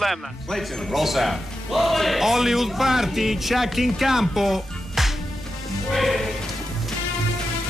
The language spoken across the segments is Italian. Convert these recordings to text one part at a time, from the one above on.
Problem. Clayton, roll sound. Hollywood Party, check in campo.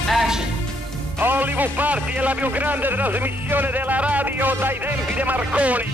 Action. Hollywood Party è la più grande trasmissione della radio dai tempi di Marconi.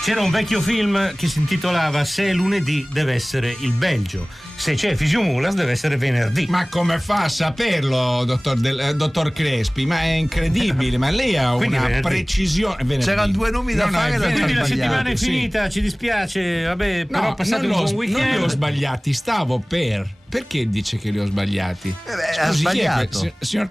C'era un vecchio film che si intitolava Se è lunedì deve essere il Belgio. Se c'è Fisiumulas deve essere venerdì. Ma come fa a saperlo, dottor, Del- eh, dottor Crespi? Ma è incredibile, ma lei ha Quindi una venerdì. precisione. venerdì. C'erano due nomi da No, no, fare venerdì. Quindi la sbagliato, settimana è sì. finita, ci dispiace, vabbè, però No, passate non, un buon non weekend. li ho sbagliati, stavo per. Perché dice che li ho sbagliati? Eh beh, Scusi, chi è sbagliato. si- signor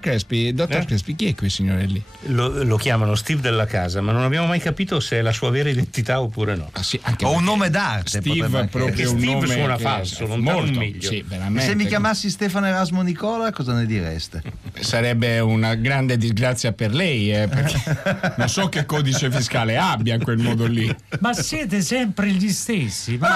Crespi, dottor Eh? Crespi, chi è quel signore lì? Lo, lo chiamano Steve della casa, ma non abbiamo mai capito se è la sua vera identità oppure no. Ah, sì, anche Ho un nome d'arte. Steve è proprio Perché un Steve nome suona che- falso, lontano molto, un miglio. Sì, veramente. se mi chiamassi Stefano Erasmo Nicola, cosa ne direste? Sarebbe una grande disgrazia per lei, eh, perché non so che codice fiscale abbia in quel modo lì. Ma siete sempre gli stessi. Ma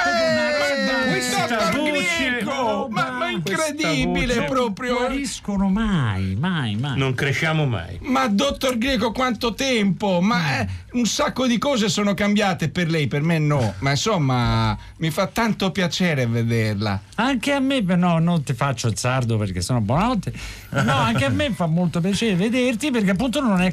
Eh, questa dottor voce- Greco, ma, ma incredibile Questa voce- proprio. guariscono mai, mai, mai. Non cresciamo mai. Ma dottor Greco, quanto tempo? Ma eh, un sacco di cose sono cambiate per lei, per me no. Ma insomma, mi fa tanto piacere vederla. Anche a me, no, non ti faccio il sardo perché sono buonanotte. No, anche a me fa molto piacere vederti perché appunto non è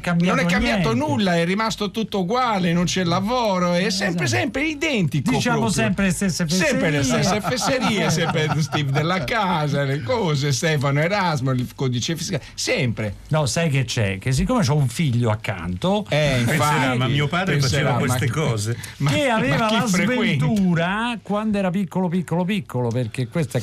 cambiato Non è cambiato niente. nulla, è rimasto tutto uguale, non c'è lavoro, è sempre, sempre identico. Diciamo proprio. sempre le stesse fesserie. Sempre le stesse fesserie, sempre Steve della casa, le cose, Stefano Erasmo, il codice fiscale, sempre. No, sai che c'è? Che siccome ho un figlio accanto Eh, Penserà, infatti, ma mio padre penserà, faceva queste ma- cose. ma- che aveva la frequenta? sventura quando era piccolo piccolo piccolo perché questo è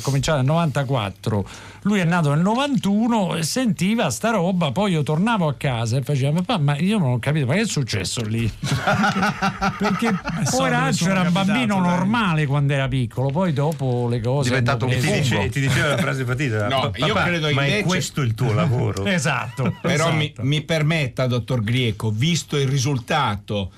cominciato nel 94 lui è nato nel 91 e sentiva sta roba poi io tornavo a casa e facevo papà ma io non ho capito ma che è successo lì perché poveraccio era un bambino normale quando era piccolo poi dopo le cose Diventato un Ti, preso- fungo. dice- ti diceva la frase fatita. No, "Pa- io papà, credo Ma è questo il tuo lavoro? esatto Però mi, esatto. mi permetta, dottor Grieco, visto il risultato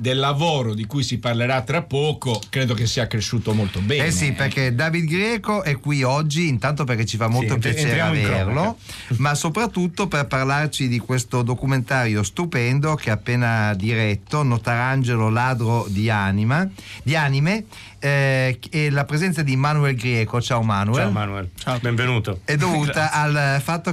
del lavoro di cui si parlerà tra poco, credo che sia cresciuto molto bene. Eh sì, perché David Greco è qui oggi, intanto perché ci fa molto entri- piacere averlo, ma soprattutto per parlarci di questo documentario stupendo che ha appena diretto, Notarangelo ladro di anima, di anime, eh, e la presenza di Manuel Greco. Ciao Manuel. Ciao Manuel, benvenuto. È dovuta al fatto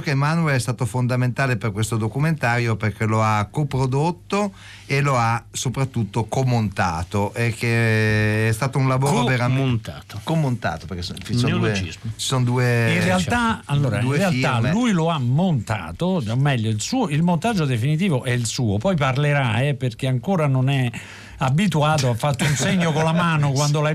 che Manuel è stato fondamentale per questo documentario perché lo ha coprodotto e lo ha soprattutto comontato e che è stato un lavoro veramente Comontato. commontato perché so- ci sono due, ci sono due In realtà, allora, in due realtà firme. lui lo ha montato, o meglio, il, suo, il montaggio definitivo è il suo, poi parlerà eh, perché ancora non è abituato, ha fatto un segno con la mano quando l'hai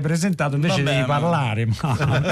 presentato, invece Vabbè, devi parlare, ma-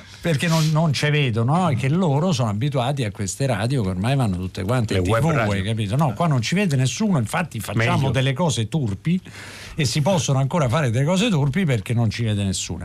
perché non, non ci vedo, no? E che loro sono abituati a queste radio che ormai vanno tutte quante Le web hai capito? No, qua non ci vede nessuno, infatti facciamo Meglio. delle cose turpi e si possono ancora fare delle cose turpi perché non ci vede nessuno.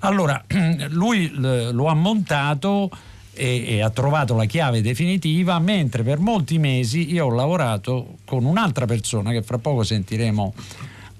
Allora, lui lo ha montato e, e ha trovato la chiave definitiva, mentre per molti mesi io ho lavorato con un'altra persona che fra poco sentiremo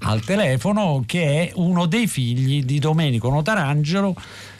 al telefono, che è uno dei figli di Domenico Notarangelo.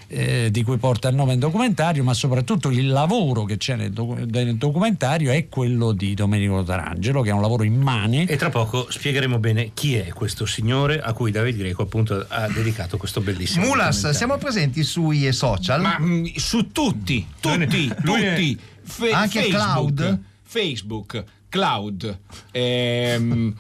Eh, di cui porta il nome il documentario, ma soprattutto il lavoro che c'è nel, docu- nel documentario è quello di Domenico Notarangelo, che è un lavoro immane. E tra poco spiegheremo bene chi è questo signore a cui David Greco appunto ha dedicato questo bellissimo Mulas, siamo presenti sui social? Ma mm, su tutti, tutti, tutti. Fe- Anche Facebook, Cloud? Facebook, Cloud, ehm,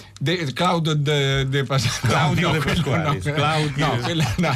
de- Cloud de, de Pas- Claudio no, De no. No, no.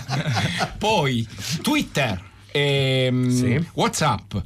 Poi Twitter, ehm, Sì. WhatsApp,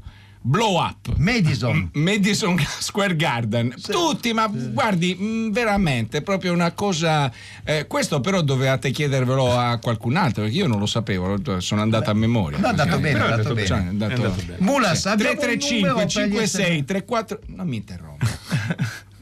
Blow Up. Madison. Madison Square Garden, tutti, ma guardi, mh, veramente, proprio una cosa. eh, questo però dovevate chiedervelo a qualcun altro, perché io non lo sapevo, sono andato a memoria. No, è andato bene, è andato cioè, bene. è andato- È andato bene. Mulas, Sì. abbiamo un 335 numero per gli 56 34 non mi interrompa.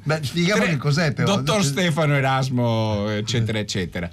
Beh, spieghiamo che cos'è però. Dottor Stefano Erasmo, eccetera, eccetera.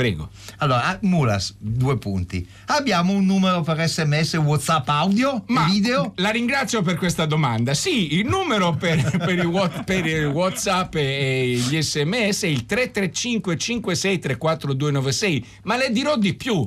Prego. Allora, ah, Mulas, due punti. Abbiamo un numero per sms, whatsapp audio Ma video? la ringrazio per questa domanda. Sì, il numero per, per Wha- per il WhatsApp e gli sms è il 335 5634 296, ma le dirò di più.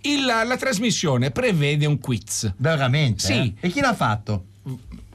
Il- la, la trasmissione prevede un quiz. Veramente? Sì. eh? E chi l'ha fatto?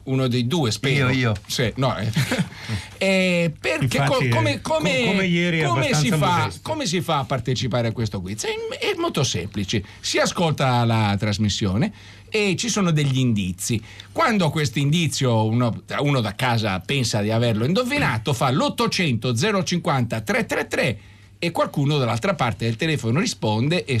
Uno dei due, spero. Io, io. Sì, no, eh. Eh, perché Infatti, co- come, eh, come- co- come ieri come si, fa, come si fa a partecipare a questo quiz? È, è molto semplice. Si ascolta la trasmissione e ci sono degli indizi. Quando questo indizio uno, uno da casa pensa di averlo indovinato, fa l'800 050 333 e qualcuno dall'altra parte del telefono risponde e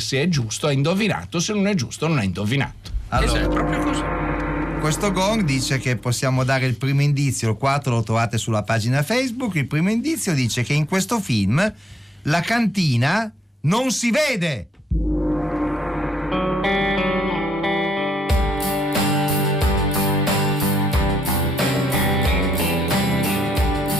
se è giusto ha indovinato, se non è giusto non ha indovinato. Allora. Esatto, è proprio così. Questo gong dice che possiamo dare il primo indizio, il 4 lo trovate sulla pagina Facebook. Il primo indizio dice che in questo film la cantina non si vede.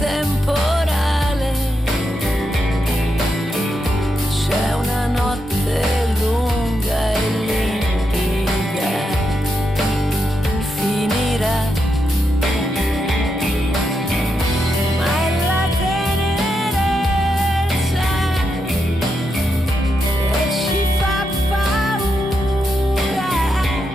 them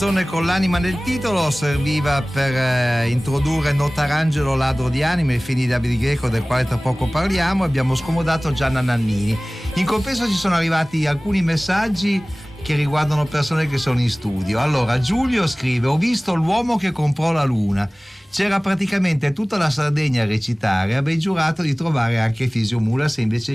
canzone con l'anima nel titolo serviva per eh, introdurre Notarangelo ladro di anime, il film di Davide Greco del quale tra poco parliamo. Abbiamo scomodato Gianna Nannini. In compenso ci sono arrivati alcuni messaggi che riguardano persone che sono in studio. Allora, Giulio scrive: Ho visto l'uomo che comprò la luna. C'era praticamente tutta la Sardegna a recitare, avrei giurato di trovare anche Fisio Mulas e invece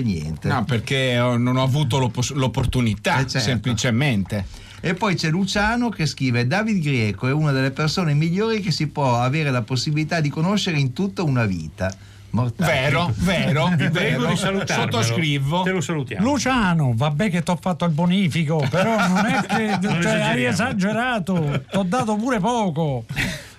niente. No, perché non ho avuto l'opportunità, Eh, certo. semplicemente. E poi c'è Luciano che scrive: David Grieco è una delle persone migliori che si può avere la possibilità di conoscere in tutta una vita. Mortale. Vero, vero, Vi prego vero. di salutarmelo. Sottoscrivo. Te lo salutiamo. Luciano, vabbè che ti ho fatto il bonifico, però non è che Non cioè, hai esagerato, ti ho dato pure poco.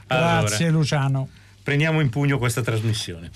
Allora. Grazie Luciano. Prendiamo in pugno questa trasmissione.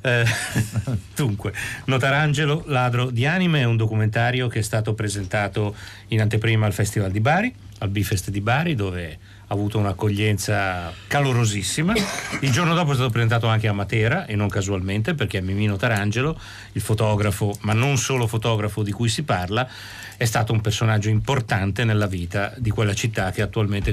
Eh, dunque, Notarangelo, ladro di anime, è un documentario che è stato presentato in anteprima al Festival di Bari, al Bifest di Bari, dove ha avuto un'accoglienza calorosissima. Il giorno dopo è stato presentato anche a Matera, e non casualmente, perché Mimì Notarangelo, il fotografo, ma non solo fotografo di cui si parla, è stato un personaggio importante nella vita di quella città che è attualmente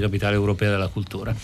capitale europea della cultura.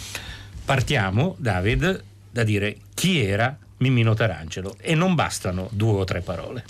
Partiamo, David, da dire chi era Mimino Tarangelo e non bastano due o tre parole.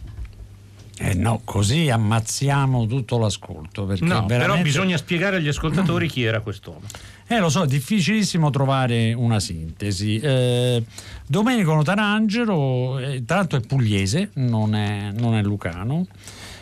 Eh no, così ammazziamo tutto l'ascolto. Perché No, però veramente- bisogna spiegare agli ascoltatori chi era quest'uomo. Eh, lo so, è difficilissimo trovare una sintesi. Eh, Domenico Notarangelo, eh, tra l'altro è pugliese, non è, non è lucano,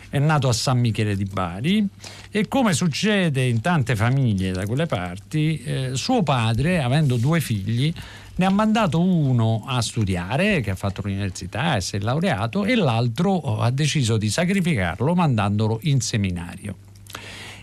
è nato a San Michele di Bari e come succede in tante famiglie da quelle parti, eh, suo padre, avendo due figli, ne ha mandato uno a studiare, che ha fatto l'università e si è laureato, e l'altro ha deciso di sacrificarlo mandandolo in seminario.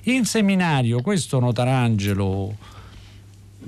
In seminario questo Notarangelo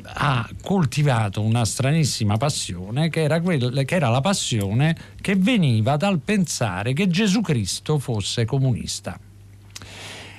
ha coltivato una stranissima passione che era, quella, che era la passione che veniva dal pensare che Gesù Cristo fosse comunista.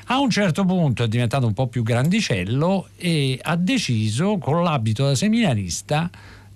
A un certo punto è diventato un po' più grandicello e ha deciso, con l'abito da seminarista,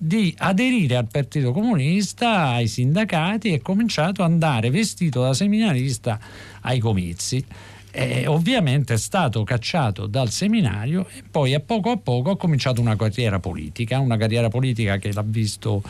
di aderire al Partito Comunista, ai sindacati e cominciato ad andare vestito da seminarista ai comizi. Eh, ovviamente è stato cacciato dal seminario e poi a poco a poco ha cominciato una carriera politica, una carriera politica che l'ha visto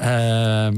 eh,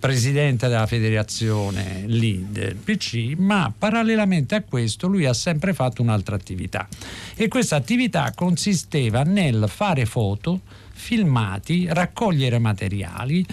presidente della federazione lì del PC, ma parallelamente a questo lui ha sempre fatto un'altra attività. E questa attività consisteva nel fare foto, filmati, raccogliere materiali,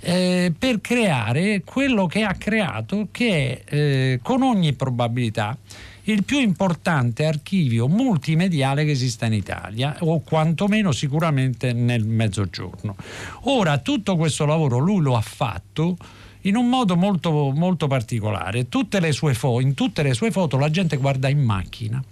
eh, per creare quello che ha creato, che è eh, con ogni probabilità il più importante archivio multimediale che esista in Italia o quantomeno sicuramente nel mezzogiorno. Ora tutto questo lavoro lui lo ha fatto in un modo molto, molto particolare. Tutte fo- in tutte le sue foto la gente guarda in macchina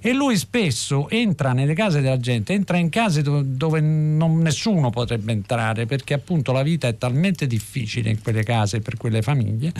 e lui spesso entra nelle case della gente, entra in case dove, dove non, nessuno potrebbe entrare perché appunto la vita è talmente difficile in quelle case per quelle famiglie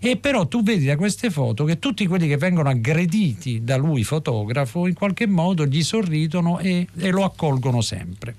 e però tu vedi da queste foto che tutti quelli che vengono aggrediti da lui fotografo in qualche modo gli sorridono e, e lo accolgono sempre.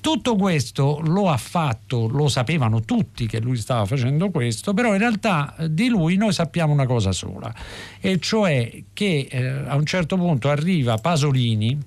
Tutto questo lo ha fatto, lo sapevano tutti che lui stava facendo questo, però in realtà eh, di lui noi sappiamo una cosa sola, e cioè che eh, a un certo punto arriva Pasolini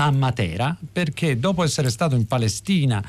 a Matera perché dopo essere stato in Palestina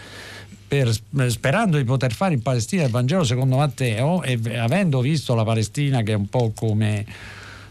per, eh, sperando di poter fare in Palestina il Vangelo secondo Matteo e avendo visto la Palestina che è un po' come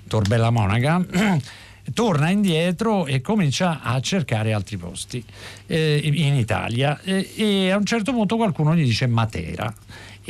Torbella Monaca torna indietro e comincia a cercare altri posti eh, in Italia. E, e a un certo punto qualcuno gli dice Matera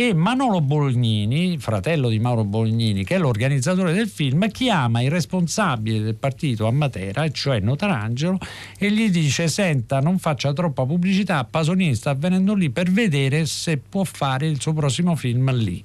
e Manolo Bolognini, fratello di Mauro Bolognini, che è l'organizzatore del film, chiama il responsabile del partito a Matera, cioè Notarangelo, e gli dice: Senta, non faccia troppa pubblicità. Pasolini sta venendo lì per vedere se può fare il suo prossimo film lì.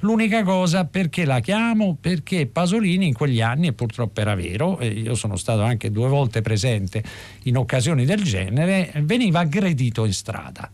L'unica cosa perché la chiamo? Perché Pasolini in quegli anni, e purtroppo era vero, e io sono stato anche due volte presente in occasioni del genere, veniva aggredito in strada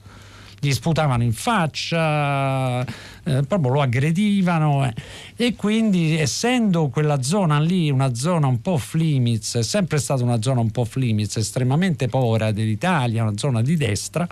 gli sputavano in faccia, eh, proprio lo aggredivano eh. e quindi essendo quella zona lì una zona un po' Flimiz, è sempre stata una zona un po' Flimiz, estremamente povera dell'Italia, una zona di destra,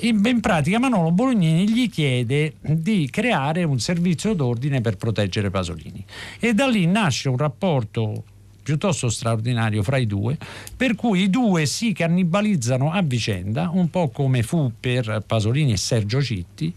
in, pratica Manolo Bolognini gli chiede di creare un servizio d'ordine per proteggere Pasolini e da lì nasce un rapporto piuttosto straordinario fra i due, per cui i due si cannibalizzano a vicenda, un po' come fu per Pasolini e Sergio Citti.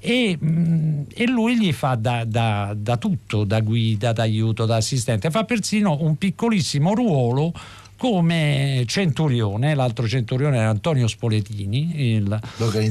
E, mm, e, lui gli fa da, da, da tutto, da guida, da aiuto, da assistente, fa persino un piccolissimo ruolo come centurione, l'altro centurione era Antonio Spoletini, il,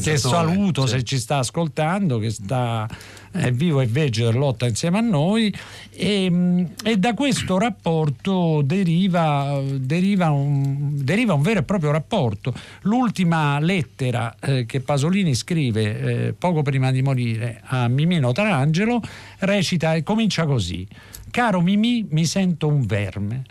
che saluto certo. se ci sta ascoltando, che sta è vivo e veggio e lotta insieme a noi e, e da questo rapporto deriva, deriva, un, deriva, un, vero e proprio rapporto. L'ultima lettera eh, che Pasolini scrive eh, poco prima di morire a Mimino Tarangelo recita e comincia così. Caro Mimì, mi sento un verme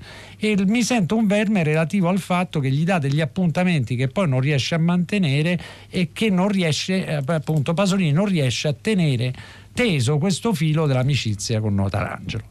e mi sento un verme relativo al fatto che gli dà degli appuntamenti che poi non riesce a mantenere e che non riesce, eh, appunto Pasolini non riesce a tenere teso questo filo dell'amicizia con Notarangelo.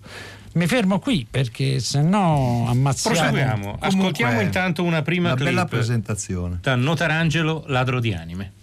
Mi fermo qui perché se no ammazziamo. Proseguiamo. Ascoltiamo intanto una prima una clip bella presentazione. Da Notarangelo, ladro di anime.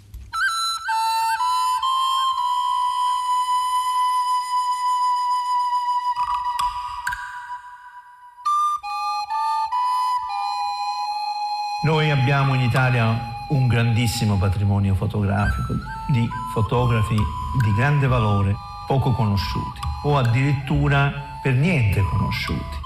Noi abbiamo in Italia un grandissimo patrimonio fotografico di fotografi di grande valore, poco conosciuti o addirittura per niente conosciuti.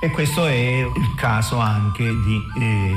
E questo è il caso anche di, eh,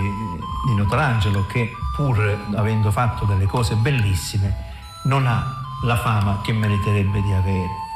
di Notarangelo che pur avendo fatto delle cose bellissime non ha la fama che meriterebbe di avere.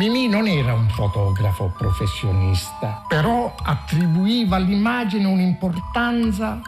Mimì non era un fotografo professionista, però attribuiva all'immagine un'importanza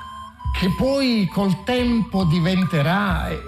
che poi col tempo diventerà eh,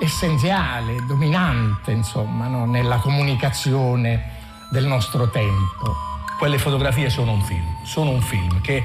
essenziale, dominante, insomma, no? nella comunicazione del nostro tempo. Quelle fotografie sono un film, sono un film che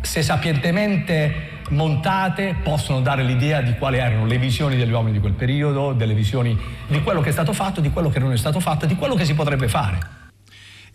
se sapientemente montate possono dare l'idea di quali erano le visioni degli uomini di quel periodo, delle visioni di quello che è stato fatto, di quello che non è stato fatto, di quello che si potrebbe fare.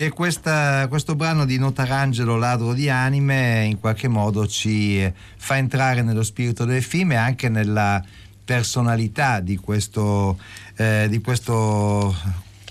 E questa, questo brano di Notarangelo, Ladro di Anime, in qualche modo ci fa entrare nello spirito del film e anche nella personalità di questo, eh, di questo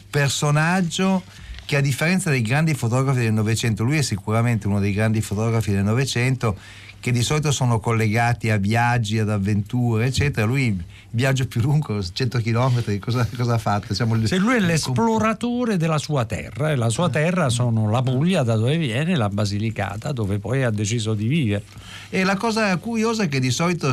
personaggio che a differenza dei grandi fotografi del Novecento, lui è sicuramente uno dei grandi fotografi del Novecento che di solito sono collegati a viaggi, ad avventure, eccetera. Lui il viaggio più lungo, 100 km, cosa, cosa ha fatto? Diciamo, Se lui è l'esploratore della sua terra e la sua terra sono la Puglia da dove viene, la Basilicata dove poi ha deciso di vivere. E la cosa curiosa è che di solito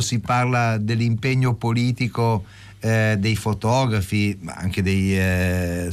si parla dell'impegno politico eh, dei fotografi, anche dei, eh,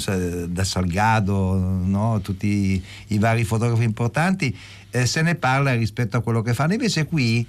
da Salgado, no? tutti i, i vari fotografi importanti, eh, se ne parla rispetto a quello che fanno. Invece qui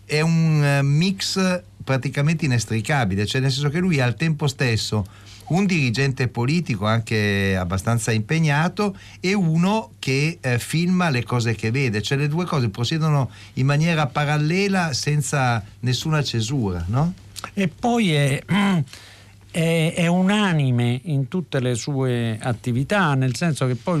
è un eh, mix praticamente inestricabile, cioè nel senso che lui è al tempo stesso un dirigente politico anche abbastanza impegnato e uno che eh, filma le cose che vede, cioè le due cose procedono in maniera parallela senza nessuna cesura, no? E poi è, è, è unanime in tutte le sue attività, nel senso che poi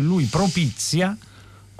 lui propizia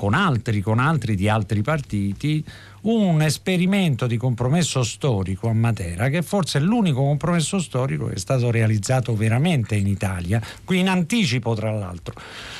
con altri, con altri di altri partiti, un esperimento di compromesso storico a Matera, che forse è l'unico compromesso storico che è stato realizzato veramente in Italia, qui in anticipo tra l'altro.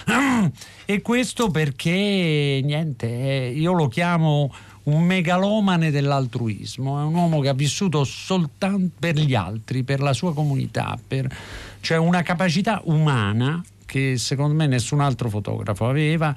E questo perché, niente, io lo chiamo un megalomane dell'altruismo, è un uomo che ha vissuto soltanto per gli altri, per la sua comunità, per, cioè una capacità umana che secondo me nessun altro fotografo aveva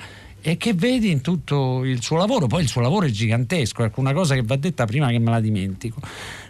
e che vedi in tutto il suo lavoro. Poi il suo lavoro è gigantesco, ecco una cosa che va detta prima che me la dimentico.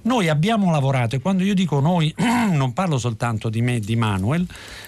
Noi abbiamo lavorato e quando io dico noi non parlo soltanto di me e di Manuel,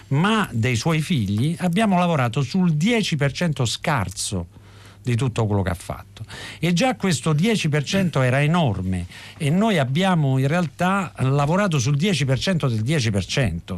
ma dei suoi figli, abbiamo lavorato sul 10% scarso di tutto quello che ha fatto. E già questo 10% era enorme e noi abbiamo in realtà lavorato sul 10% del 10%.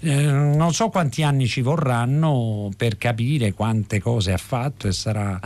Eh, non so quanti anni ci vorranno per capire quante cose ha fatto e sarà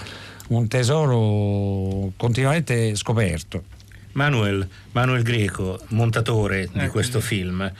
un tesoro continuamente scoperto. Manuel, Manuel Greco, montatore di ecco. questo film,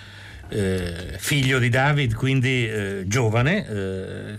eh, figlio di David, quindi eh, giovane, eh,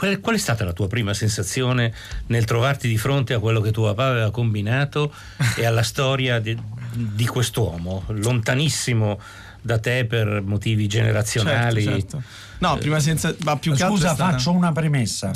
Qual, qual, è stata la tua prima sensazione nel trovarti di fronte a quello che tuo papà aveva combinato e alla storia di, di quest'uomo, lontanissimo da te per motivi generazionali? Certo, certo. No, prima senza. Ma più Scusa, stata... faccio una premessa.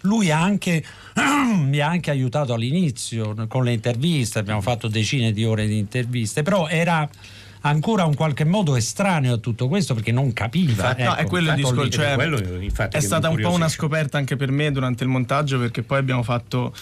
Lui ha anche, mi ha anche aiutato all'inizio con le interviste, abbiamo fatto decine di ore di interviste, però era ancora un qualche modo estraneo a tutto questo perché non capiva. Infatti, ecco, no, è quello il discorso. Cioè, quello, è stata un po' una scoperta anche per me durante il montaggio perché poi abbiamo fatto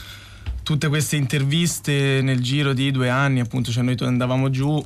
tutte queste interviste nel giro di due anni, appunto, cioè noi andavamo giù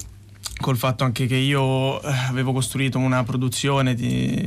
col fatto anche che io eh, avevo costruito una produzione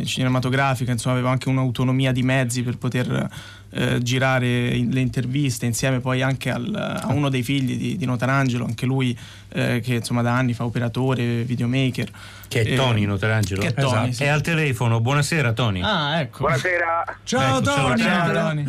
cinematografica, insomma avevo anche un'autonomia di mezzi per poter eh, girare le interviste insieme poi anche al, a uno dei figli di, di Notarangelo, anche lui eh, che insomma da anni fa operatore, videomaker. Che è Tony eh, Notarangelo. Che è, Tony, esatto. sì. è al telefono, buonasera Tony. Ah, ecco. Buonasera. Ciao ecco, Tony. Ciao, Tony.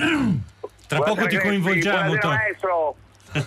Tra poco ti coinvolgiamo, Tony. Maestro.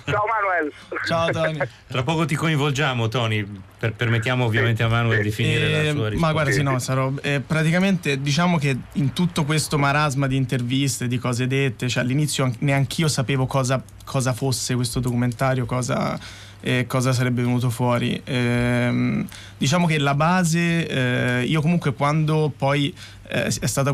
Ciao Manuel. Ciao Tony. Tra poco ti coinvolgiamo Tony, per, permettiamo ovviamente a Manuel di finire eh, la sua risposta. Ma guarda, sì, no, sarò, eh, praticamente diciamo che in tutto questo marasma di interviste, di cose dette, cioè all'inizio neanch'io sapevo cosa, cosa fosse questo documentario, cosa, eh, cosa sarebbe venuto fuori. Eh, diciamo che la base, eh, io comunque quando poi eh, è stata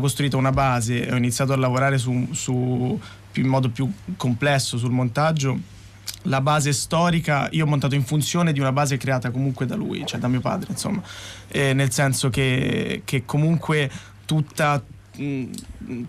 costruita una base e ho iniziato a lavorare su, su in modo più complesso sul montaggio, la base storica, io ho montato in funzione di una base creata comunque da lui, cioè da mio padre, insomma, eh, nel senso che, che comunque tutta,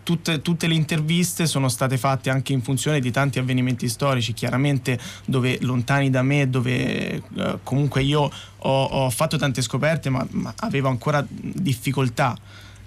tutte, tutte, le interviste sono state fatte anche in funzione di tanti avvenimenti storici, chiaramente dove lontani da me, dove eh, comunque io ho, ho, fatto tante scoperte, ma, ma avevo ancora difficoltà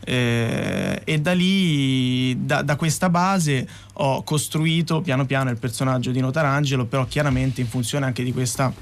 Eh, e da lì, da, da, questa base, ho costruito piano piano il personaggio di Notarangelo, però chiaramente in funzione anche di questa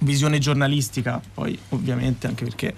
visione giornalistica, poi ovviamente anche perché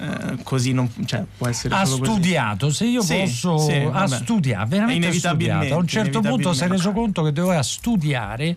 eh, così non cioè, può essere ha studiato così. se io sì, posso sì, ha studiato veramente studiato a un certo punto si è reso conto che doveva studiare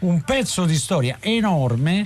un pezzo di storia enorme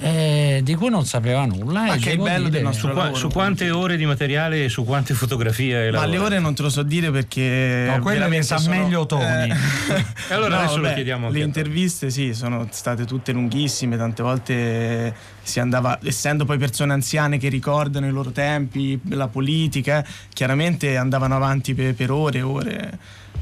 eh, di cui non sapeva nulla. Ma che bello dire, del nostro su, qua, su, quante ore di materiale e su quante fotografie hai Ma le ore non te lo so dire perché. No, quello le sa sono, meglio Tony. Eh, e allora no, adesso vabbè, lo chiediamo anche Le interviste, sì, sono state tutte lunghissime. Tante volte si andava, essendo poi persone anziane che ricordano i loro tempi, la politica, chiaramente andavano avanti per, per ore e ore.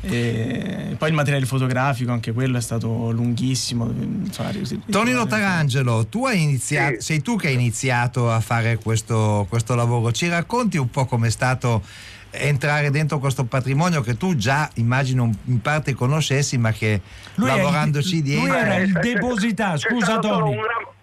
E poi il materiale fotografico, anche quello è stato lunghissimo. Insomma, Tonino Tarangelo, tu hai iniziato, sì. sei tu che hai iniziato a fare questo, questo lavoro. Ci racconti un po' com'è stato entrare dentro questo patrimonio che tu già immagino in parte conoscessi, ma che lui lavorandoci il, dietro. Lui era il depositario, scusa Tony.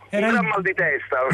Era un gran mal di testa.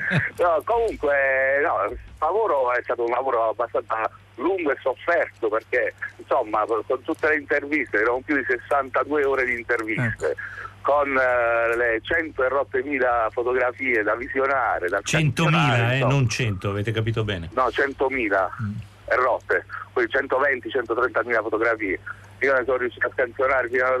no, comunque, no, il lavoro è stato un lavoro abbastanza lungo e sofferto perché insomma con tutte le interviste, erano più di 62 ore di interviste. Ecco. Con uh, le 100 e rotte mila fotografie da visionare, da 100.000, eh, non 100, avete capito bene? No, 100.000 mm. e rotte, poi 120-130.000 fotografie. Io ne sono riuscito a scansionare fino ad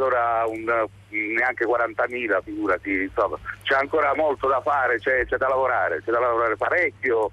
ora un, neanche 40.000, figurati, insomma, c'è ancora molto da fare, c'è, c'è da lavorare, c'è da lavorare parecchio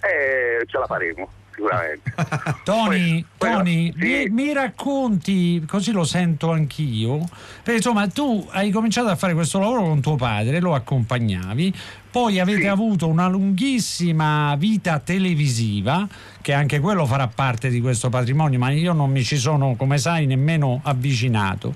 e ce la faremo sicuramente. Tony, poi, Tony sì. mi, mi, racconti, così lo sento anch'io, perché insomma tu hai cominciato a fare questo lavoro con tuo padre, lo accompagnavi, poi avete sì. avuto una lunghissima vita televisiva, che anche quello farà parte di questo patrimonio, ma io non mi ci sono, come sai, nemmeno avvicinato.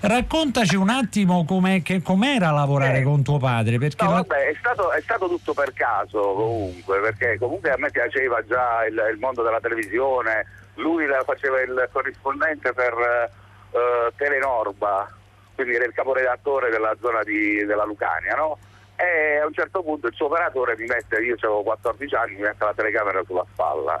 Raccontaci un attimo com'è, che, com'era lavorare eh, con tuo padre. Perché no, la... vabbè, è stato, è stato, tutto per caso comunque, perché comunque a me piaceva già il, il mondo della televisione, lui faceva il corrispondente per uh, Telenorba, quindi era il caporedattore della zona di, della Lucania, no? E a un certo punto il suo operatore mi mette, io avevo 14 anni, mi mette la telecamera sulla spalla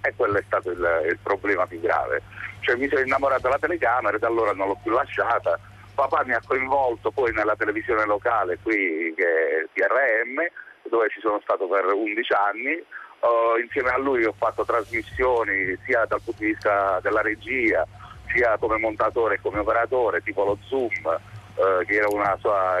e quello è stato il, il problema più grave. Cioè mi sono innamorato della telecamera e da allora non l'ho più lasciata papà mi ha coinvolto poi nella televisione locale qui che è TRM dove ci sono stato per 11 anni. Uh, insieme a lui ho fatto trasmissioni sia dal punto di vista della regia sia come montatore che come operatore tipo lo Zoom uh, che era una sua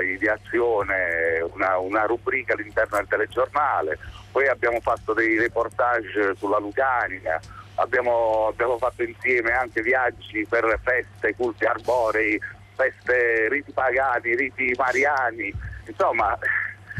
ideazione una, una rubrica all'interno del telegiornale. Poi abbiamo fatto dei reportage sulla Lucania abbiamo, abbiamo fatto insieme anche viaggi per feste, culti arborei feste, riti pagani, riti mariani, insomma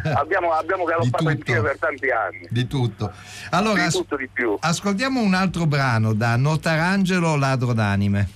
abbiamo, abbiamo galoppato insieme per tanti anni. Di tutto. Allora, di tutto di più. ascoltiamo un altro brano da Notarangelo Ladro d'anime.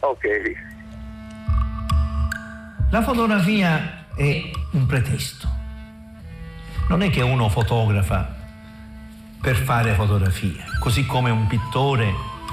Ok. La fotografia è un pretesto. Non è che uno fotografa per fare fotografia, così come un pittore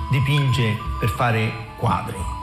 dipinge per fare quadri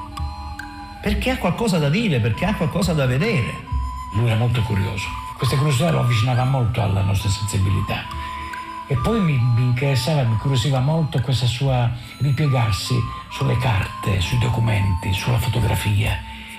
perché ha qualcosa da dire, perché ha qualcosa da vedere. Lui era molto curioso. Questa curiosità lo avvicinava molto alla nostra sensibilità. E poi mi, interessava, mi curiosiva molto questa sua ripiegarsi sulle carte, sui documenti, sulla fotografia,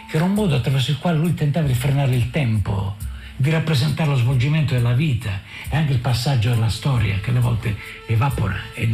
che era un modo attraverso il quale lui tentava di frenare il tempo, di rappresentare lo svolgimento della vita e anche il passaggio della storia che alle volte evapora e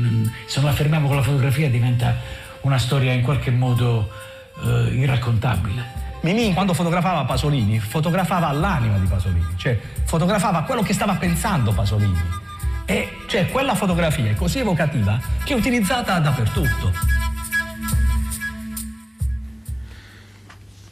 se non la fermiamo con la fotografia diventa una storia in qualche modo eh, irraccontabile. Mimì quando fotografava Pasolini, fotografava l'anima di Pasolini, cioè fotografava quello che stava pensando Pasolini. E cioè quella fotografia è così evocativa che è utilizzata dappertutto.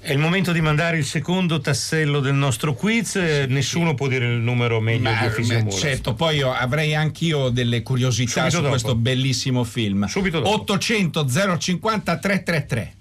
È il momento di mandare il secondo tassello del nostro quiz. Nessuno può dire il numero meglio Ma, di Fisio Certo, poi io avrei anch'io delle curiosità Subito su dopo. questo bellissimo film. Subito dopo. 800 050 333.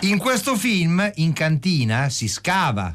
In questo film, in cantina, si scava.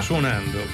Sta suonando?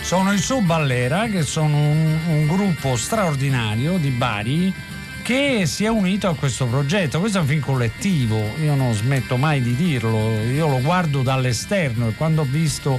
Sono i Suballera, che sono un, un gruppo straordinario di Bari che si è unito a questo progetto. Questo è un film collettivo, io non smetto mai di dirlo, io lo guardo dall'esterno e quando ho visto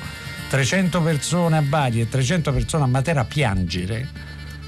300 persone a Bari e 300 persone a Matera piangere,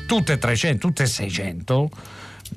tutte 300, tutte 600,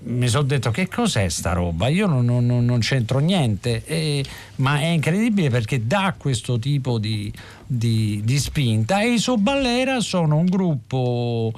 mi sono detto che cos'è sta roba? Io non, non- non- c'entro niente, e- ma è incredibile perché dà questo tipo di, di- di spinta e i Soballera sono un gruppo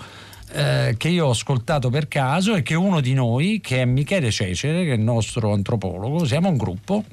eh, che io ho ascoltato per caso e che uno di noi, che è Michele Cecere, che è il nostro antropologo, siamo un gruppo,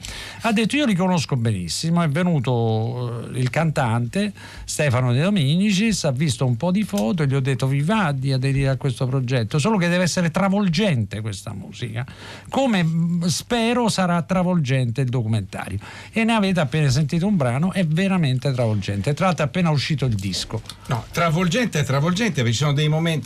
ha detto io li conosco benissimo, è venuto eh, il cantante Stefano De Dominicis, ha visto un po' di foto e gli ho detto vi va di aderire a questo progetto, solo che deve essere travolgente questa musica, come mh, spero sarà travolgente il documentario. E ne avete appena sentito un brano, è veramente travolgente, tra l'altro è appena uscito il disco. No, travolgente è travolgente perché ci sono dei momenti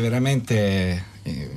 veramente eh,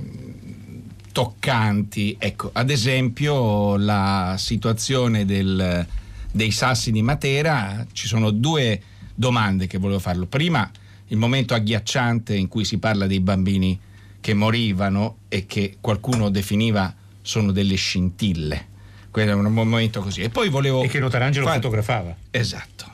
toccanti. Ecco, ad esempio la situazione del- dei sassi di Matera, ci sono due domande che volevo farlo. Prima, il momento agghiacciante in cui si parla dei bambini che morivano e che qualcuno definiva sono delle scintille. Quello è un momento così. E poi volevo... E che Notarangelo fare- fotografava. Esatto,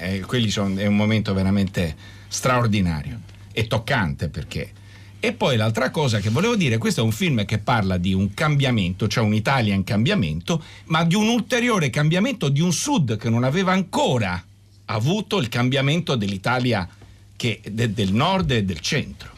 eh, quelli sono- è un momento veramente straordinario e toccante perché. E poi l'altra cosa che volevo dire, questo è un film che parla di un cambiamento, cioè un'Italia in cambiamento, ma di un ulteriore cambiamento di un sud che non aveva ancora avuto il cambiamento dell'Italia che- de- del nord e del centro.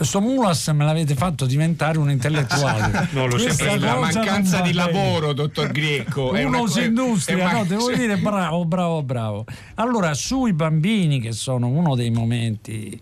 Sto Mulas me l'avete fatto diventare un intellettuale. No, l'ho Questa sempre- la mancanza di lavoro, dottor Greco. Uno si industria, no, devo dire bravo, bravo, bravo. Allora, sui bambini, che sono uno dei momenti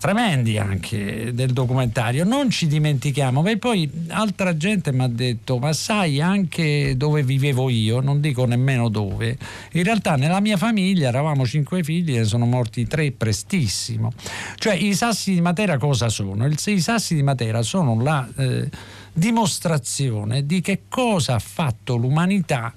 tremendi anche del documentario, non ci dimentichiamo, perché poi altra gente mi ha detto, ma sai anche dove vivevo io, non dico nemmeno dove, in realtà nella mia famiglia eravamo cinque figli e sono morti tre prestissimo. Cioè i sassi di Matera cosa sono? I sassi di Matera sono la eh, dimostrazione di che cosa ha fatto l'umanità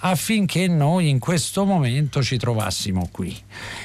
affinché noi in questo momento ci trovassimo qui.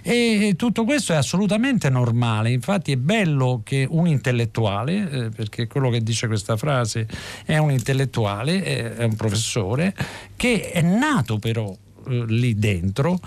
E tutto questo è assolutamente normale, infatti è bello che un intellettuale, eh, perché quello che dice questa frase è un intellettuale, è, è un professore, che è nato però eh, lì dentro,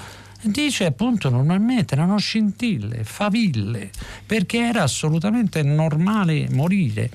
dice appunto normalmente erano scintille, faville, perché era assolutamente normale morire.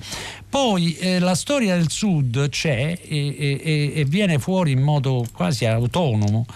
Poi eh, la storia del Sud c'è e, e- e- viene fuori in modo quasi autonomo.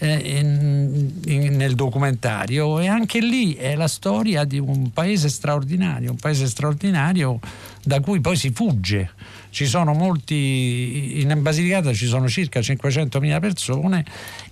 eh, nel documentario e anche lì è la storia di un paese straordinario, un paese straordinario da cui poi si fugge. Ci sono molti, in Basilicata ci sono circa 500.000 persone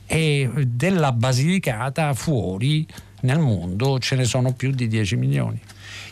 e della Basilicata fuori nel mondo ce ne sono più di 10 milioni.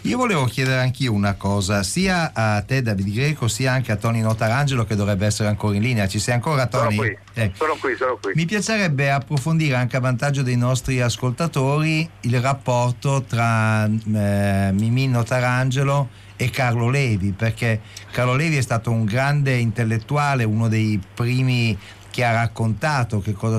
Io volevo chiedere anch'io una cosa, sia a te Davide Greco, sia anche a Tony Notarangelo che dovrebbe essere ancora in linea. Ci sei ancora Sono Tony? qui, Eh. sono qui, sono qui. Mi piacerebbe approfondire anche a vantaggio dei nostri ascoltatori il rapporto tra eh, Mimì Notarangelo e Carlo Levi, perché Carlo Levi è stato un grande intellettuale, uno dei primi che ha raccontato che cosa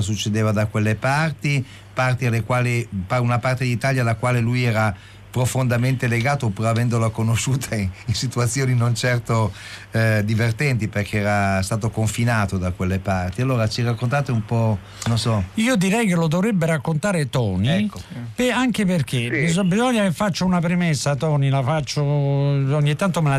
succedeva da quelle parti, parti alle quali, una parte d'Italia alla quale lui era profondamente legato pur avendola conosciuta in, in situazioni non certo eh, divertenti perché era stato confinato da quelle parti. Allora ci raccontate un po', non so. Io direi che lo dovrebbe raccontare Tony, Ecco. per- anche perché bis- bisogna che faccia una premessa, Tony, la faccio ogni tanto me la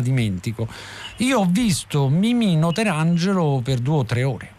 dimentico. Io ho visto Mimì Noterangelo per due o tre ore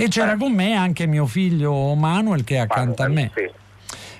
e c'era con me anche mio figlio Manuel che è accanto a me. Sì.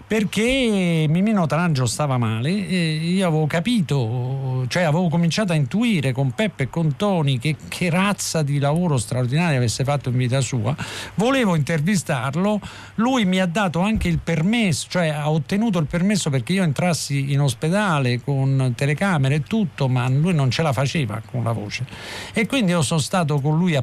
Perché Mimino Tarangelo stava male e io avevo capito, cioè avevo cominciato a intuire con Peppe e con Toni che, che razza di lavoro straordinario avesse fatto in vita sua. Volevo intervistarlo, lui mi ha dato anche il permesso, cioè ha ottenuto il permesso perché io entrassi in ospedale con telecamere e tutto, ma lui non ce la faceva con la voce. E quindi io sono stato con lui a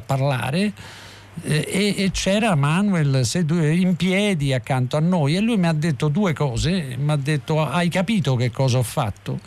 parlare e, e c'era Manuel in piedi accanto a noi e lui mi ha detto due cose, mi ha detto hai capito che cosa ho fatto?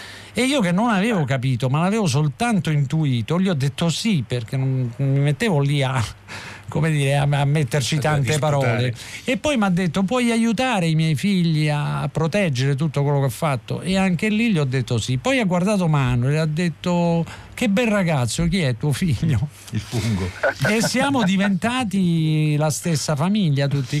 E io che non avevo capito, ma l'avevo soltanto intuito, gli ho detto sì perché non mi mettevo lì a come dire, a, metterci tante parole. E poi mi ha detto: Puoi aiutare i miei figli a proteggere tutto quello che ho fatto? E anche lì gli ho detto sì. Poi ha guardato Manuel e ha detto: Che bel ragazzo, chi è tuo figlio? Il fungo. E siamo diventati la stessa famiglia tutti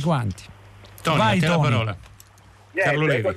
quanti. Tony, Vai, te la Tony. parola. Niente, Carlo Levi. Con,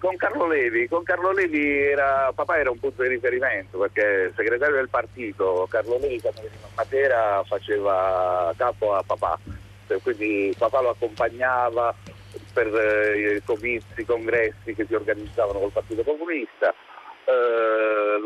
con Carlo Levi, con Carlo Levi era, papà era un punto di riferimento perché segretario del partito, Carlo Levi quando veniva a Matera faceva capo a papà, Eh, quindi papà lo accompagnava per eh, i comizi, i congressi che si organizzavano col Partito Comunista, eh,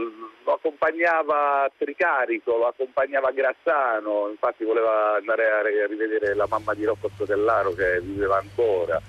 lo accompagnava Tricarico, lo accompagnava a Grazzano, infatti voleva andare a ri- a rivedere la mamma di Rocco Sotellaro che viveva ancora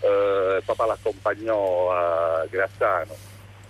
eh, papà l'accompagnò a Grazzano,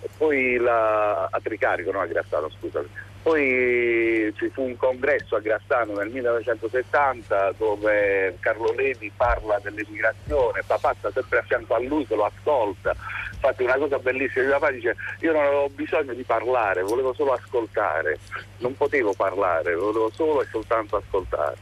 e poi la- a Tricarico, no a Grazzano scusami. Poi ci fu un congresso a Grazzano nel 1970 dove Carlo Levi parla dell'emigrazione, papà sta sempre a fianco a lui che lo ascolta. Infatti una cosa bellissima di papà dice io non avevo bisogno di parlare, volevo solo ascoltare, non potevo parlare, volevo solo e soltanto ascoltare.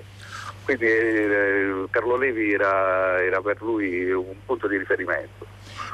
Quindi eh, Carlo Levi era, era per lui un punto di riferimento.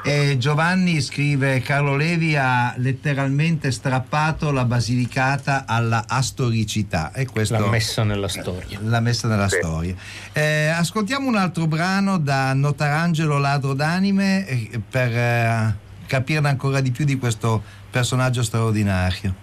E Giovanni scrive Carlo Levi ha letteralmente strappato la Basilicata alla astoricità e questo L'ha messa nella storia. l'ha messa nella Sì. storia. Eh, ascoltiamo un altro brano da Notarangelo Ladro d'Anime eh, per eh, capirne ancora di più di questo personaggio straordinario.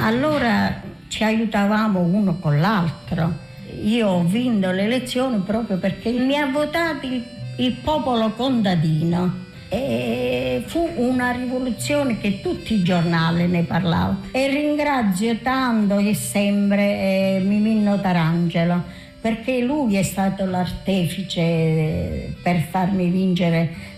Allora ci aiutavamo uno con l'altro. Io ho vinto le elezioni proprio perché mi ha votato il, il popolo contadino. E fu una rivoluzione che tutti i giornali ne parlavano. E ringrazio tanto e sempre eh, Mimino Tarangelo perché lui è stato l'artefice eh, per farmi vincere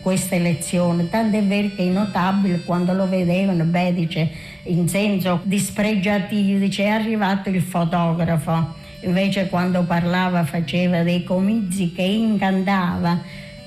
questa elezione. Tant'è vero che i notabili quando lo vedevano, beh, dice in senso dispregiativo, dice è arrivato il fotografo. Invece quando parlava faceva dei comizi che incantava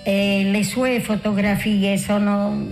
e le sue fotografie sono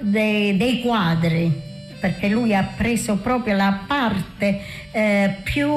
dei, dei quadri perché lui ha preso proprio la parte eh, più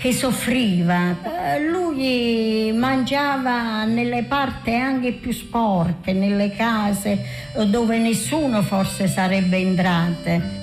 che soffriva. Eh, lui mangiava nelle parti anche più sporche, nelle case dove nessuno forse sarebbe entrato.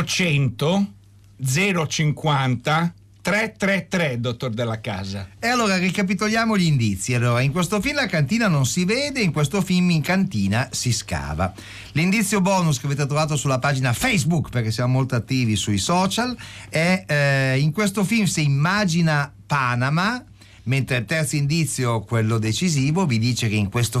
Sì. 800 050 333, dottor della casa. E allora ricapitoliamo gli indizi. Allora, in questo film la cantina non si vede, in questo film in cantina si scava. L'indizio bonus che avete trovato sulla pagina Facebook, perché siamo molto attivi sui social, è eh, in questo film si immagina Panama, mentre il terzo indizio, quello decisivo, vi dice che in questo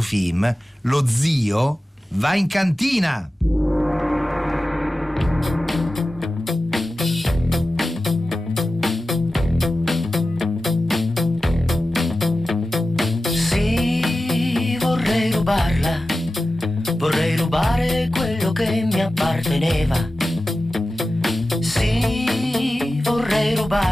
film lo zio va in cantina.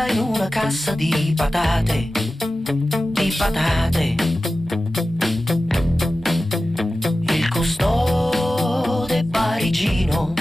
Nasconderla in una cassa di patate, di patate. Il custode parigino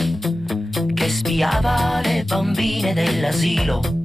che spiava le bambine dell'asilo.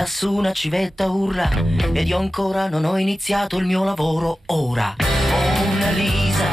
Lassù una civetta urla ed io ancora non ho iniziato il mio lavoro ora. Mona Lisa,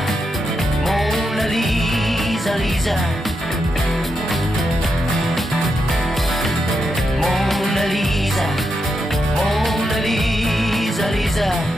Mona Lisa, Lisa. Mona Lisa, Mona Lisa, Lisa.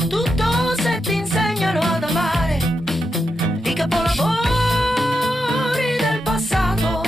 soprattutto se ti insegnano ad amare i capolavori del passato,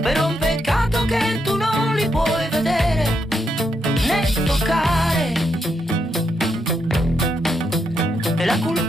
per un peccato che tu non li puoi vedere né toccare. E la cultura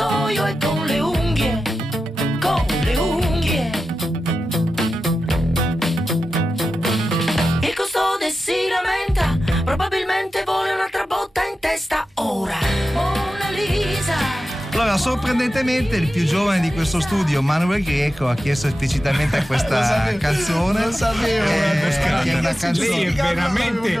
sorprendentemente il più giovane di questo studio, Manuel Greco, ha chiesto esplicitamente questa Lo canzone. lo sapevo, eh, è una Lei è canzone. veramente,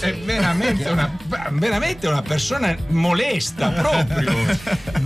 è veramente, una, veramente una persona molesta proprio.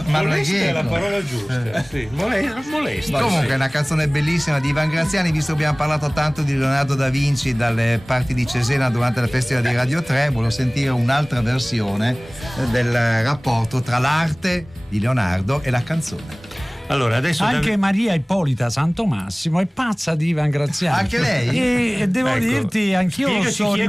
Manuel Molesta è la Greco. parola giusta. Sì, mole- molesta. Comunque sì. è una canzone bellissima di Ivan Graziani, visto che abbiamo parlato tanto di Leonardo da Vinci dalle parti di Cesena durante il Festival di Radio 3, volevo sentire un'altra versione eh, del rapporto tra l'arte di Leonardo e la canzone. Allora, adesso Anche Dav- Maria Ippolita Santo Massimo è pazza di Ivan Graziani. Anche lei? E, e devo Ecco, dirti, anch'io spiegaci sto chi è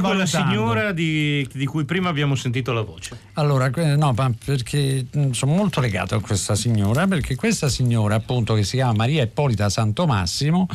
quella signora di, di cui prima abbiamo sentito la voce. Allora, no, ma perché mh, sono molto legato a questa signora, perché questa signora, appunto, che si chiama Maria Ippolita Santo Massimo,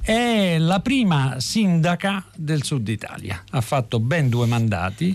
è la prima sindaca del sud Italia. Ha fatto ben due mandati.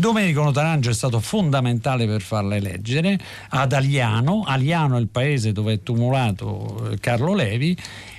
Domenico Notarangio è stato fondamentale per farla eleggere ad Aliano, Aliano è il paese dove è tumulato eh, Carlo Levi,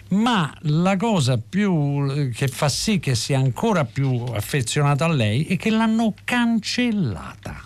ma la cosa più eh, che fa sì che sia ancora più affezionata a lei è che l'hanno cancellata.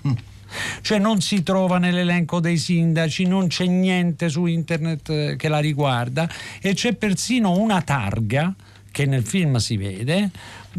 Cioè non si trova nell'elenco dei sindaci, non c'è niente su internet eh, che la riguarda e c'è persino una targa che nel film si vede,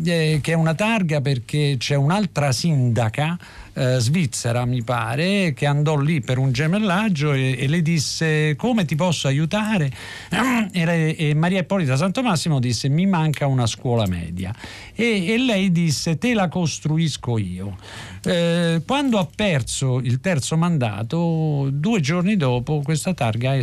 eh, che è una targa perché c'è un'altra sindaca eh, svizzera, mi pare, che andò lì per un gemellaggio e, e le disse come ti posso aiutare? E, e Maria Ippolita Santomassimo disse mi manca una scuola media e, e lei disse te la costruisco io. Eh, quando ha perso il terzo mandato, due giorni dopo questa targa è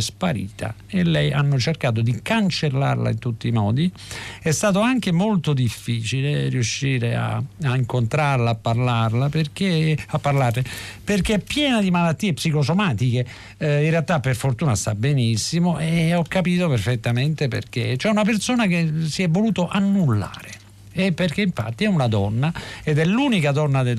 sparita e lei hanno cercato di cancellarla in tutti i modi. È stato anche molto difficile riuscire a, a incontrarla, a parlarla, perché, a parlarle, perché è piena di malattie psicosomatiche. Eh, in realtà per fortuna sta benissimo e ho capito perfettamente perché. C'è una persona che si è voluto annullare. E perché infatti è una donna ed è l'unica donna del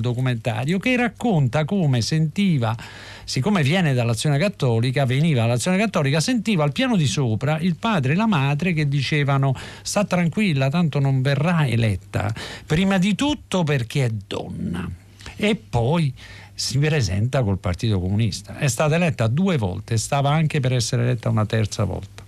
documentario che racconta come sentiva, siccome viene dall'azione cattolica, veniva dall'azione cattolica, sentiva al piano di sopra il padre e la madre che dicevano sta tranquilla, tanto non verrà eletta, prima di tutto perché è donna e poi si presenta col Partito Comunista. È stata eletta due volte, stava anche per essere eletta una terza volta.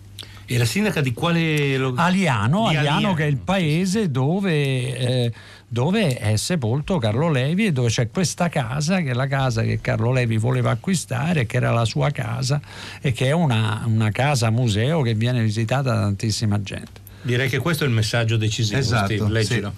E la sindaca di quale lo- Aliano, di Aliano, che è il paese dove, eh, dove è sepolto Carlo Levi e dove c'è questa casa che è la casa che Carlo Levi voleva acquistare, che era la sua casa e che è una, una casa museo che viene visitata da tantissima gente. Direi che questo è il messaggio decisivo. Esatto, Steve, leggilo.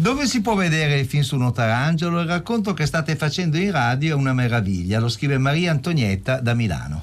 Dove si può vedere il film su Notarangelo? Il racconto che state facendo in radio è una meraviglia, lo scrive Maria Antonietta da Milano.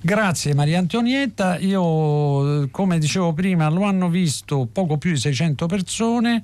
Grazie Maria Antonietta, io eh, come dicevo prima lo hanno visto poco più di 600 persone,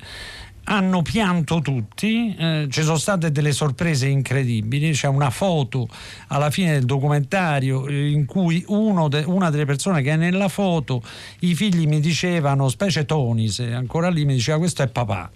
hanno pianto tutti, eh, ci sono state delle sorprese incredibili, c'è una foto alla fine del documentario eh, in cui de- una delle persone che è nella foto, i figli mi dicevano, specie Tony, se ancora lì mi diceva questo è papà.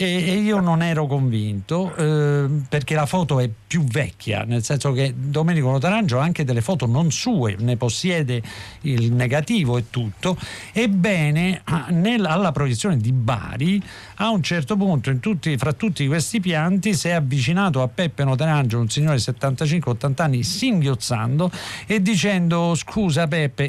E, io non ero convinto eh, perché la foto è più vecchia, nel senso che Domenico Notarangio ha anche delle foto non sue, ne possiede il negativo e tutto. Ebbene, nel- alla proiezione di Bari, a un certo punto, tutti- fra tutti questi pianti, si è avvicinato a Peppe Notarangio, un signore di 75-80 anni, singhiozzando e dicendo: Scusa, Peppe,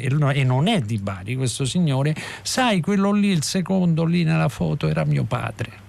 e non è di Bari questo signore, sai, quello lì, il secondo lì nella foto, era mio padre.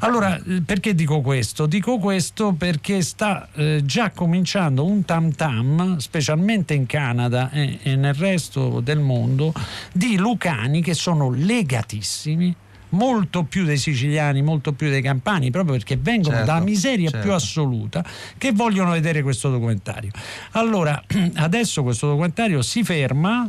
Allora, perché dico questo? Dico questo perché sta eh, già cominciando un tam tam, specialmente in Canada e, e nel resto del mondo, di lucani che sono legatissimi molto più dei siciliani, molto più dei campani, proprio perché vengono Certo, dalla miseria certo. più assoluta, che vogliono vedere questo documentario. Allora, adesso questo documentario si ferma,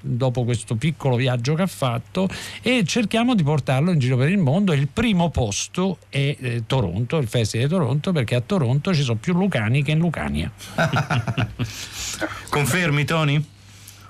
dopo questo piccolo viaggio che ha fatto, e cerchiamo di portarlo in giro per il mondo. Il primo posto è eh, Toronto, il Festival di Toronto, perché a Toronto ci sono più lucani che in Lucania. Confermi, Tony?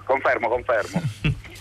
Confermo, confermo.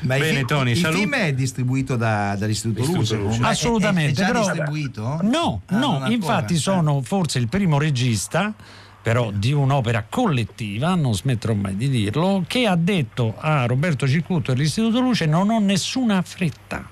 Ma il Bene, fi- Tony, il saluti. film è distribuito da- dall'Istituto Istituto Luce. È- Assolutamente, È, è già però- distribuito? No, Ah, no, ancora. infatti sono forse il primo regista però di un'opera collettiva, non smetterò mai di dirlo, che ha detto a Roberto Ciclutto e all'Istituto Luce non ho nessuna fretta.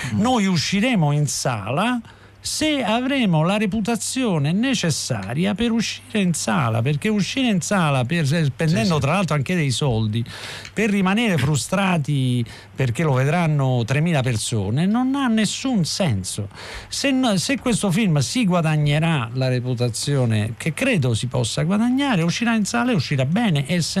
Noi usciremo in sala se avremo la reputazione necessaria per uscire in sala, perché uscire in sala per- spendendo tra l'altro anche dei soldi per rimanere frustrati perché lo vedranno 3.000 persone non ha nessun senso. Se, se questo film si guadagnerà la reputazione che credo si possa guadagnare, uscirà in sala e uscirà bene e se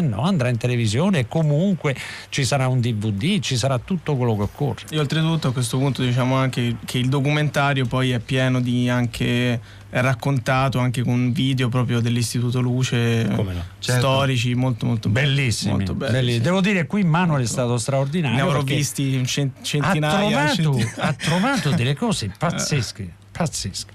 no andrà in televisione e comunque ci sarà un DVD, ci sarà tutto quello che occorre. E oltretutto a questo punto diciamo anche che il documentario poi è pieno di anche è raccontato anche con video proprio dell'Istituto Luce Come no? Certo. storici molto molto belli. Bellissimi, molto belli, belli. sì. Devo dire qui Manuel è stato straordinario. ne avrò visti un cent- ha centinaia, trovato, centinaia. ha trovato delle cose pazzesche, pazzesche.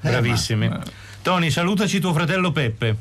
Bravissimi. Tony, salutaci tuo fratello Peppe.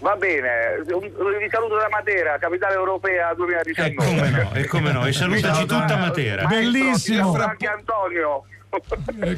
Va bene, un- vi saluto da Matera, capitale europea E 2019. come no, e come no. E salutaci tutta Matera. Bellissimo. Franchi Antonio.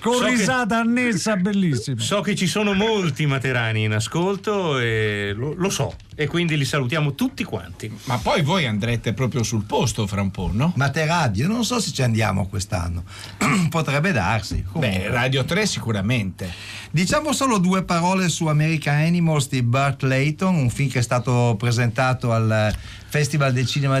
Con So che- risata annessa bellissima. So che ci sono molti materani in ascolto e lo, lo so. E quindi li salutiamo tutti quanti. Ma poi voi andrete proprio sul posto fra un po', no? Ma te radio, non so se ci andiamo quest'anno. Potrebbe darsi. Comunque. Beh, Radio 3 sicuramente. Diciamo solo due parole su American Animals di Burt Layton, un film che è stato presentato al Festival del Cinema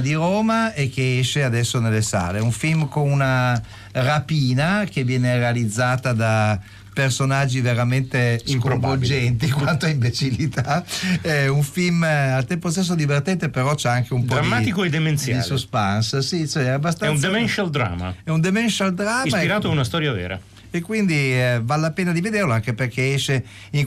di Roma e che esce adesso nelle sale. Un film con una rapina che viene realizzata da personaggi veramente sconvolgenti quanto a imbecillità è un film eh, al tempo stesso divertente però c'è anche un po' Drammatico di, e demenziale. di suspense sì, cioè, è È abbastanza un demential drama. è un demential drama Ispirato e- a una storia vera. e quindi eh, vale la pena di vederlo anche perché esce in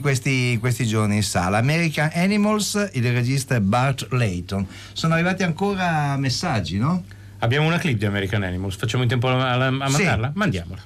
questi, in questi giorni in sala. American Animals, il regista è Bart Layton. Sono arrivati ancora messaggi, no? Abbiamo una clip di American Animals, facciamo in tempo a, a- a Sì. mandarla? Mandiamola.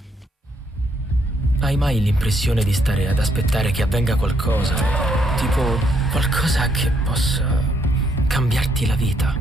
Hai mai l'impressione di stare ad aspettare che avvenga qualcosa? Tipo qualcosa che possa cambiarti la vita?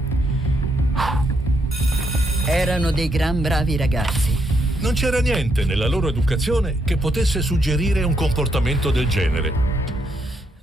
Erano dei gran bravi ragazzi. Non c'era niente nella loro educazione che potesse suggerire un comportamento del genere.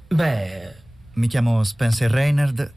Beh, Mi chiamo Spencer Reynard,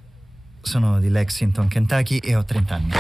sono di Lexington, Kentucky e ho 30 anni.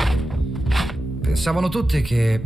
Pensavano tutti che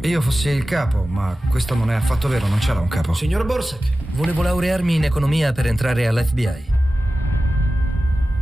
io fossi il capo, ma questo non è affatto vero, non c'era un capo. signor Borsak, volevo laurearmi in economia per entrare all'FBI.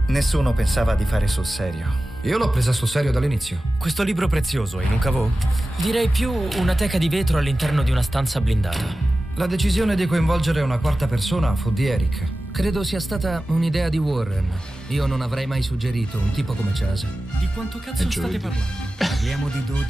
Nessuno pensava di fare sul serio. Io l'ho presa sul serio dall'inizio. Questo libro prezioso è in un cavò? Direi più una teca di vetro all'interno di una stanza blindata. La decisione di coinvolgere una quarta persona fu di Eric. Credo sia stata un'idea di Warren. Io non avrei mai suggerito un tipo come Chase. Di quanto cazzo state parlando? Parliamo di 12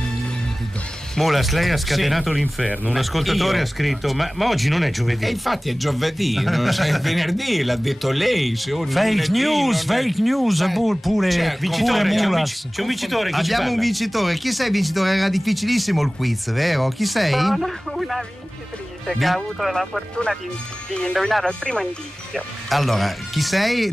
milioni di dollari. Mulas, lei ha scatenato l'inferno. Un ascoltatore io- ha scritto: ma, ma oggi non è giovedì. E infatti è giovedì, non so, è venerdì, l'ha detto lei. Se Fake news, è- fake news, pur- pure, Cioè, pure vincitore, c'è un, Mulas. c'è un vincitore. Ci Abbiamo un vincitore. Chi sei vincitore? Era difficilissimo il quiz, vero? Chi sei? Sono una vincitrice che ha avuto la fortuna di, di indovinare al primo indizio. Allora, chi sei?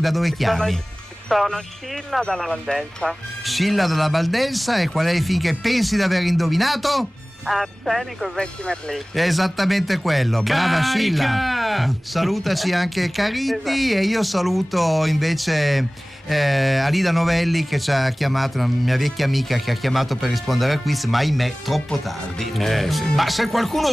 Da dove chiami? Sono Scilla dalla Valdenza. Scilla dalla Valdensa e qual è il film che pensi di aver indovinato? Arsenico e vecchi merletti. Esattamente quello, brava Carica! Scilla. Salutaci anche Cariti e io saluto invece eh, Alida Novelli che ci ha chiamato, una mia vecchia amica che ha chiamato per rispondere al quiz, ma ahimè troppo tardi. Eh, sì. Ma se qualcuno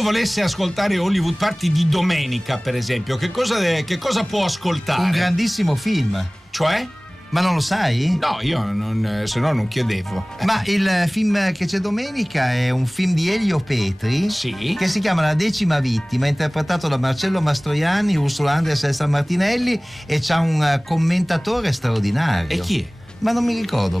volesse ascoltare Hollywood Party di domenica, per esempio, che cosa, che cosa può ascoltare? Un grandissimo film. Cioè? Ma non lo sai? No, io non, se no non chiedevo. Ma il film che c'è domenica è un film di Elio Petri Sì. che si chiama La decima vittima, interpretato da Marcello Mastroianni, Ursula Andres e San Martinelli e c'ha un commentatore straordinario. E chi è? Ma non mi ricordo,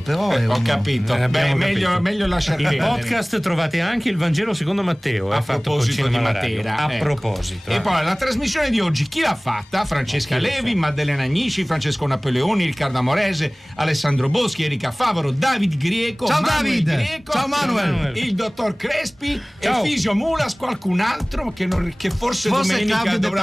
però è Eh, ho uno- capito. Eh, Beh, meglio, capito. meglio lasciare In podcast trovate anche il Vangelo secondo Matteo. A eh, fatto col proposito di. Matera. A ecco. proposito. E eh. poi la trasmissione di oggi chi l'ha fatta? Francesca Levi? Maddalena Agnici, Francesco Napoleoni, Riccardo Amorese, Alessandro Boschi, Erika Favaro, David Grieco, Ciao, Manuel David! Grieco, Ciao, Manuel! il dottor Crespi Ciao. e Fisio Mulas, qualcun altro che, non- che forse, Forse domenica dovrà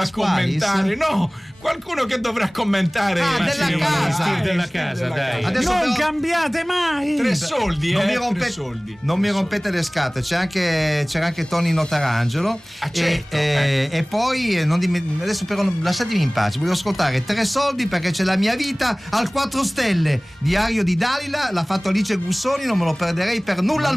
Pasqualis? commentare. No, qualcuno che dovrà commentare. Ah, della casa. Eh, della casa, della dai. casa. Non però- cambiate mai! Tre soldi, non eh, mi, tre rompete, soldi. non mi rompete le scatole, c'è anche, c'era anche Tony Notarangelo. Ah, certo, e, e- e poi eh, non dimen- adesso però lasciatemi in pace, voglio ascoltare tre soldi perché c'è la mia vita al 4 stelle. Diario di Dalila, l'ha fatto Alice Gussoni, non me lo perderei per nulla al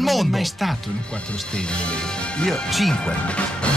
Non è mondo. mai stato in 4 stelle. Io 5.